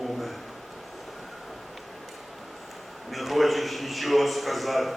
Бога. Не хочешь ничего сказать?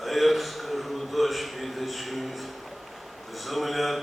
А я скажу, дощ піде земля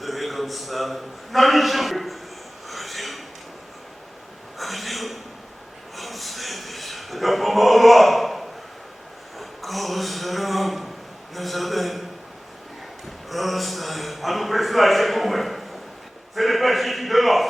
до вікон стане. Навіщо? Хотів, хотів мститися. Така помогла. Коло сиром не за. Проростає. А ну признайся, куме, це не перший твій донос.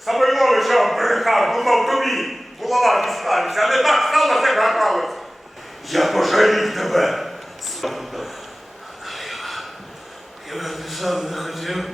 Самойловича брехав, думав тобі, голова дістанеться, а не так сталося, як. Я пожалів тебе. Я би сам не хотів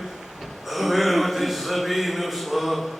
вирватися з обіймів свого.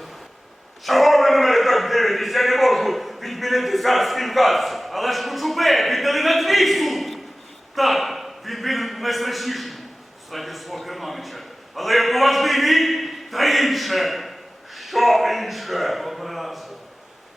Чого ви на мене так дивитесь? Я не можу відмінити царський указ. Але ж Кучубея віддали на твій суд. Так, він він найстрашніший з статі свого Керманича. Але як та інше. Що інше? Образа.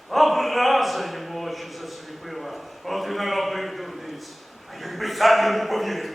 Образа йому очі засліпила. От і наробив дурниць. А якби сам йому повірив,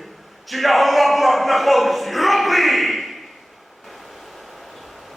чия голова була б на колесі? Роби!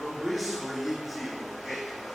Роби своє діло, гетьман.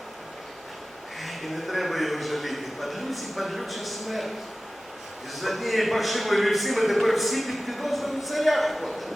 І не треба його жаліти. Падлюці падлюча смерть. І з однієї паршивої вівси ми тепер всі під підозрою царя ходимо.